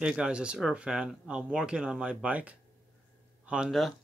Hey guys, it's Irfaan. I'm working on my bike, Honda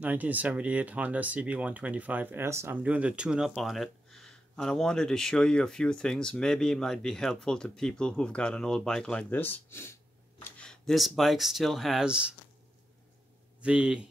1978 Honda CB125S. I'm doing the tune-up on it and I wanted to show you a few things. Maybe it might be helpful to people who've got an old bike like this. This bike still has the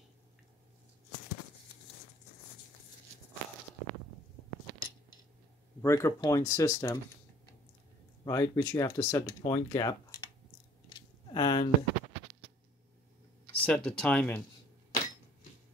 breaker point system, right, which you have to set the point gap and set the time in.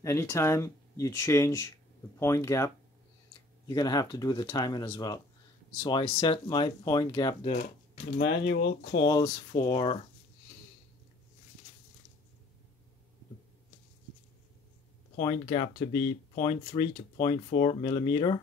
Anytime you change the point gap, you're going to have to do the timing as well. So I set my point gap, the, the manual calls for point gap to be 0.3 to 0.4 millimeter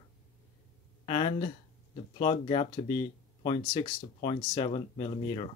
and the plug gap to be 0.6 to 0.7 millimeter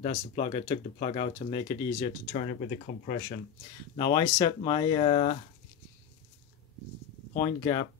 that's the plug. I took the plug out to make it easier to turn it with the compression. Now I set my uh, point gap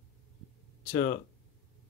to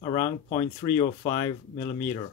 around 0.305 millimeter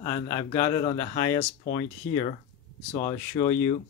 and I've got it on the highest point here so I'll show you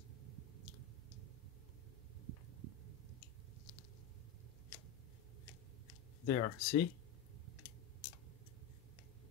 there see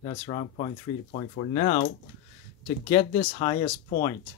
that's around 0.3 to 0.4 now to get this highest point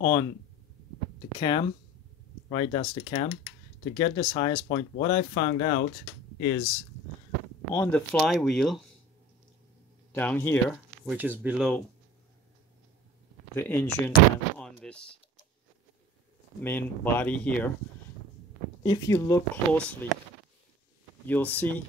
on the cam, right, that's the cam, to get this highest point, what I found out is on the flywheel down here, which is below the engine and on this main body here, if you look closely, you'll see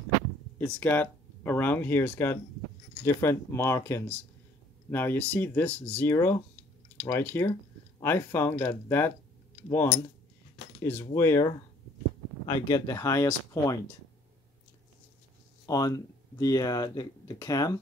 it's got around here, it's got different markings. Now you see this zero right here? I found that that one is where I get the highest point on the, uh, the, the cam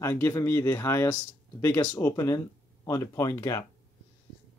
and giving me the highest, the biggest opening on the point gap.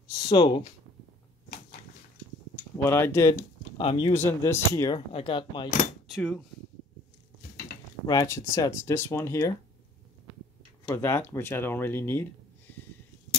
So what I did, I'm using this here. I got my two ratchet sets. This one here for that, which I don't really need.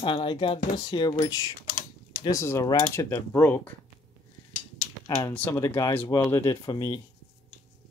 And I got this here, which this is a ratchet that broke. And some of the guys welded it for me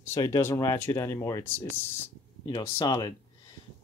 so it doesn't ratchet anymore. It's, it's you know, solid.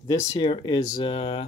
This here is... Uh,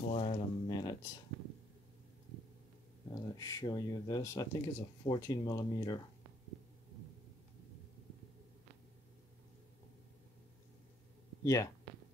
wait a minute. I'll show you this. I think it's a 14 millimeter. Yeah.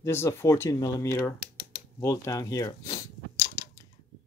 This is a 14 millimeter bolt down here.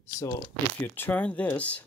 So if you turn this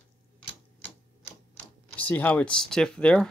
see how it's stiff there?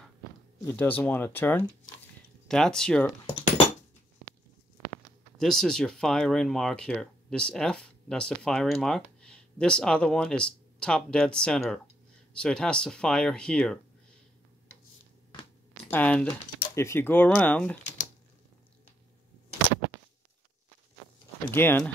It doesn't want to turn. That's your this is your firing mark here. This F that's the firing mark. This other one is top dead center. So it has to fire here. And if you go around again,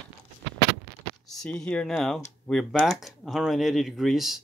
see here now, we're back 180 degrees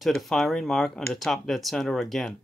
to the firing mark on the top dead center again.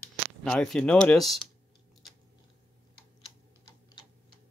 Now if you notice,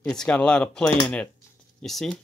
it's got a lot of play in it. You see?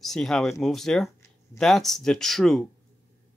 See how it moves there? That's the true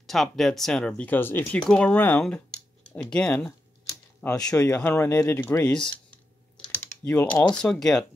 top dead center because if you go around, again, I'll show you 180 degrees, you will also get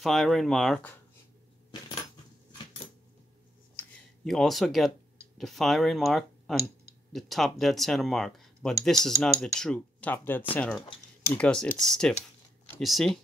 firing mark. You also get the firing mark on the top dead center mark. But this is not the true top dead center because it's stiff. You see?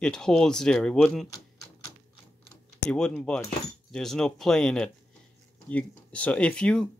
It holds there. It wouldn't it wouldn't budge. There's no play in it. You so if you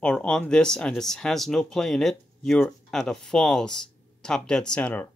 are on this and it has no play in it, you're at a false top dead center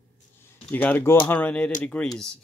you got to go 180 degrees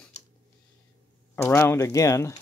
around again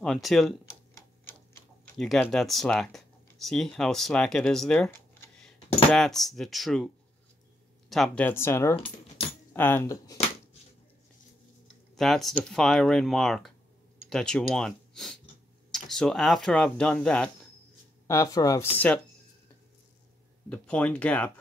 until you get that slack. See how slack it is there? That's the true top dead center and that's the firing mark that you want. So after I've done that, after I've set the point gap,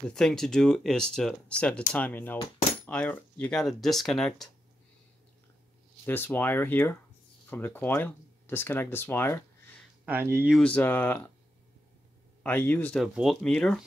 the thing to do is to set the timing. Now, I you got to disconnect this wire here from the coil. Disconnect this wire, and you use a. I Uh, used a voltmeter,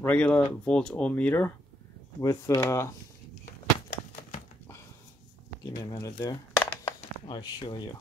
regular voltometer with. Uh, give me a minute there. I'll show you.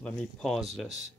Let me pause this.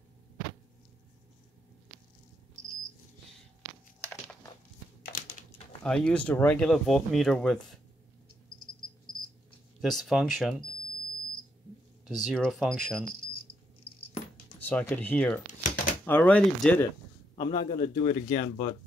I used a regular voltmeter with this function, the zero function, so I could hear. I already did it. I'm not going to do it again, but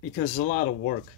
because it's a lot of work.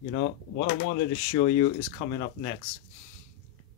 You know, what I wanted to show you is coming up next.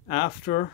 After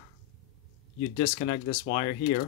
you disconnect this wire here,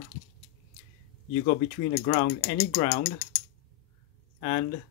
you go between a ground, any ground, and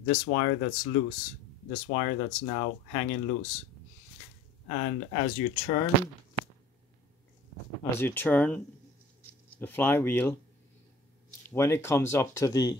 this wire that's loose, this wire that's now hanging loose. And as you turn, as you turn the flywheel, when it comes up to the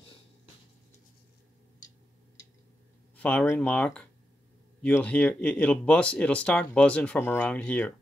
firing mark, you'll hear it'll buzz, it'll start buzzing from around here.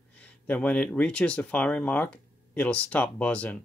Then when it reaches the firing mark, it'll stop buzzing.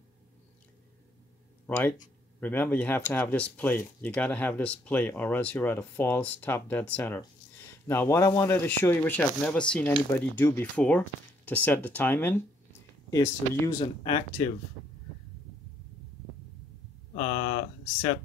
Right? Remember, you have to have this play. You got to have this play or else you're at a false top dead center. Now, what I wanted to show you, which I've never seen anybody do before to set the time in, is to use an active uh, set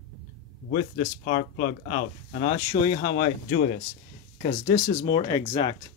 with the spark plug out. And I'll show you how I do this because this is more exact.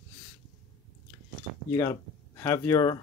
You got to have your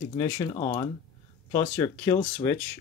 ignition on plus your kill switch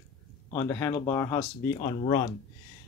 on the handlebar has to be on run.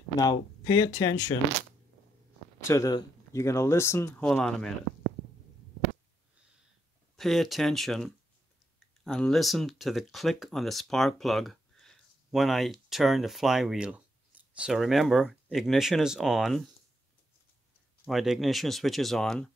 Now pay attention to the, you're going to listen, hold on a minute. Pay attention and listen to the click on the spark plug when I turn the flywheel. So remember, ignition is on, right, the ignition switch is on,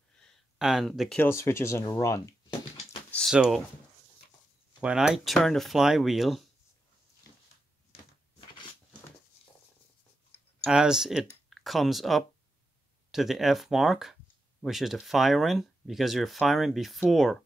and the kill switch is on run. So when I turn the flywheel, as it comes up to the F mark, which is the firing, because you're firing before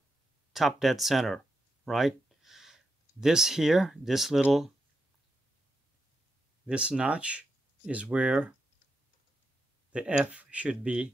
top dead center, right? This here, this little, this notch is where the F should be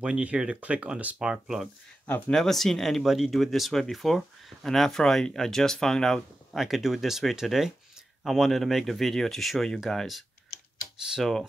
when you hear the click on the spark plug. I've never seen anybody do it this way before, and after I, I just found out I could do it this way today, I wanted to make the video to show you guys. So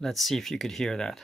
let's see if you could hear that.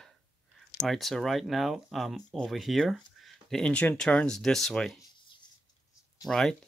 All right, so right now I'm over here. The engine turns this way, right?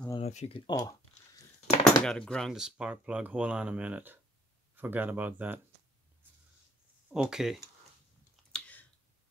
I don't know if you could, oh, I got to ground the spark plug. Hold on a minute. Forgot about that. Okay.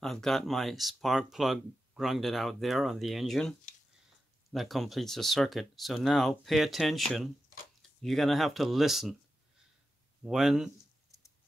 I've got my spark plug grounded out there on the engine. That completes the circuit. So now pay attention. You're going to have to listen. When,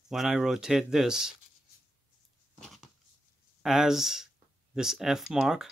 when I rotate this, as this F mark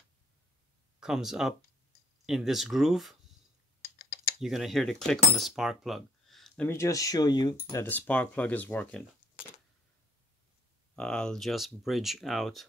comes up in this groove, you're going to hear the click on the spark plug. Let me just show you that the spark plug is working. I'll just bridge out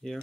here.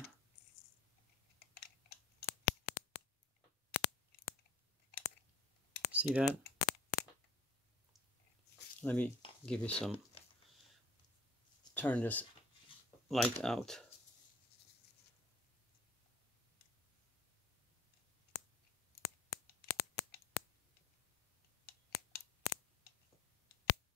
See that? Let me give you some, turn this light out.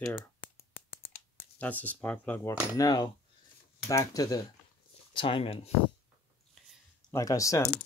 There. That's the spark plug working. Now, back to the timing. Like I said,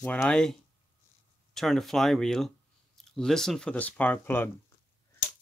when I turn the flywheel, listen for the spark plug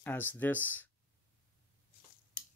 as this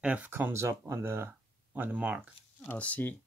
F comes up on the on the mark. I'll see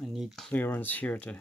I need clearance here to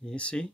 you see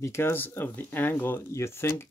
because of the angle you think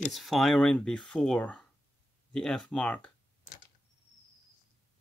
it's firing before the F mark.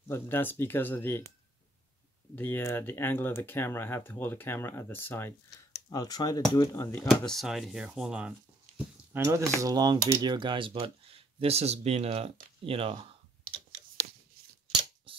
But that's because of the the uh, the angle of the camera. I have to hold the camera at the side. I'll try to do it on the other side here. Hold on. I know this is a long video guys but this has been a you know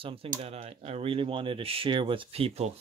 something that I, I really wanted to share with people.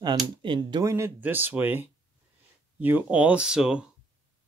And in doing it this way, you also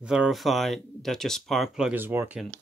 verify that your spark plug is working.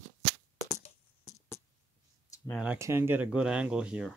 Man, I can't get a good angle here.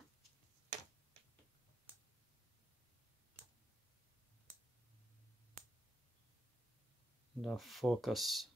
The focus.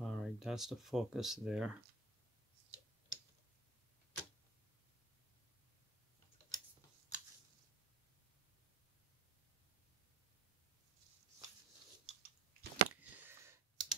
All right, that's the focus there.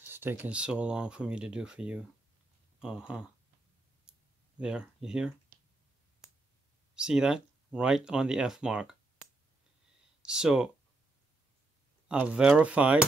It's taking so long for me to do for you. Uh-huh. There, you hear? See that? Right on the F mark. So, I've verified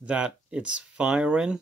that it's firing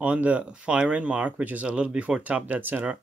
on the firing mark, which is a little before top dead center,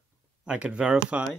I could verify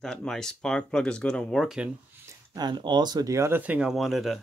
that my spark plug is good and working. And also the other thing I wanted to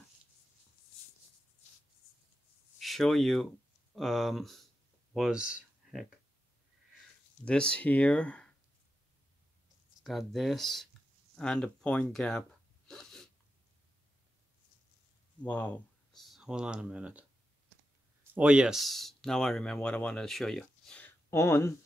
show you um, was, heck, this here, got this, and the point gap. Wow, hold on a minute. Oh yes, now I remember what I wanted to show you. On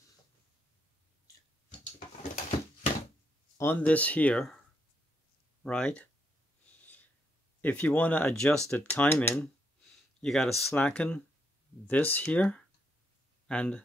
on this here, right? If you want to adjust the timing, you got to slacken this here and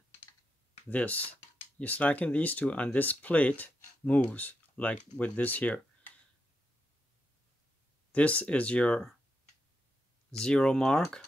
this. You slacken these two and this plate moves like with this here. This is your zero mark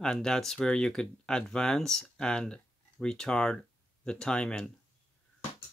and that's where you could advance and retard the timing.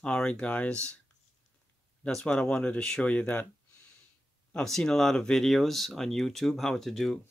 Alright guys. That's what I wanted to show you that I've seen a lot of videos on YouTube how to do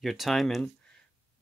your timing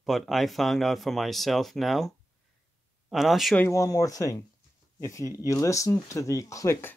but I found out for myself now and I'll show you one more thing. If you, you listen to the click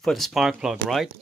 for the spark plug right?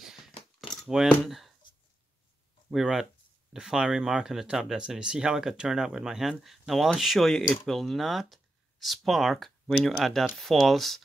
When we were at the firing mark on the top. That's and you see how I could turn that with my hand? Now I'll show you it will not spark when you're at that false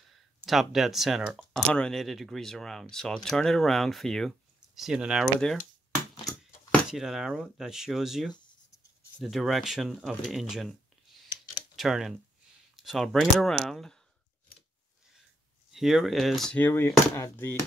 top dead center 180 degrees around. So I'll turn it around for you. See an arrow there? See that arrow? That shows you the direction of the engine turning. So I'll bring it around. Here is here we at the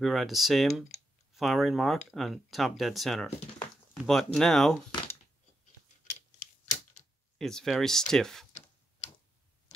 we were at the same firing mark and top dead center. But now it's very stiff.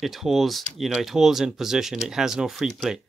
It holds, you know, it holds in position. It has no free play.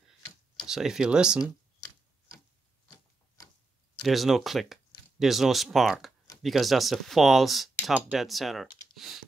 So if you listen, there's no click. There's no spark because that's a false top dead center.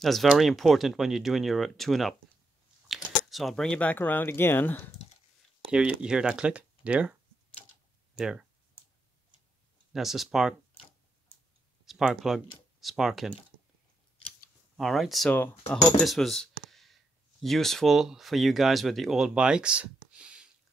That's very important when you're doing your tune-up. So I'll bring you back around again. Here, you, you hear that click? There? There. That's the spark spark plug sparking all right so i hope this was useful for you guys with the old bikes.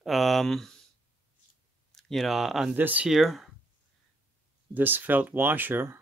Um you know on this here this felt washer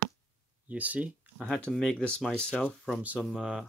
you see i had to make this myself from some uh,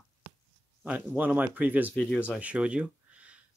I, one of my previous videos i showed you.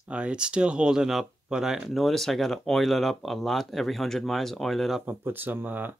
Uh, it's still holding up but I notice I got to oil it up a lot every 100 miles oil it up and put some uh,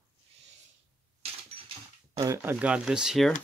I, I got this here.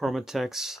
Permatex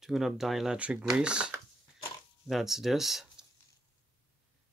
tune-up dielectric grease. That's this.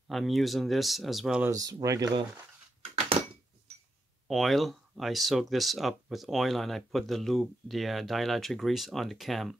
I'm using this as well as regular oil. I soak this up with oil and I put the lube, the uh, dielectric grease on the cam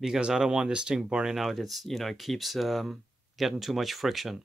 because I don't want this thing burning out. It's, you know, it keeps um, getting too much friction.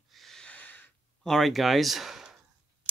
All right, guys,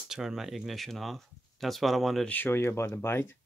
turn my ignition off. That's what I wanted to show you about the bike.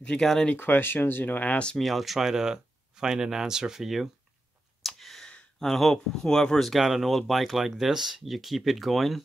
If you got any questions, you know, ask me. I'll try to find an answer for you. I hope whoever's got an old bike like this, you keep it going.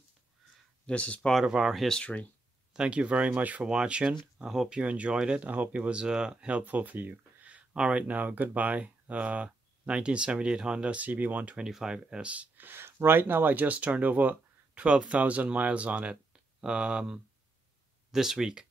This is part of our history. Thank you very much for watching. I hope you enjoyed it. I hope it was uh, helpful for you. All right, now, goodbye. Uh, 1978 Honda CB125S. Right now, I just turned over 12,000 miles on it um, this week.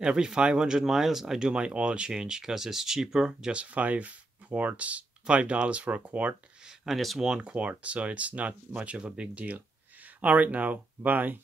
Every 500 miles, I do my oil change because it's cheaper, just five quarts, five dollars for a quart, and it's one quart, so it's not much of a big deal. All right, now, bye.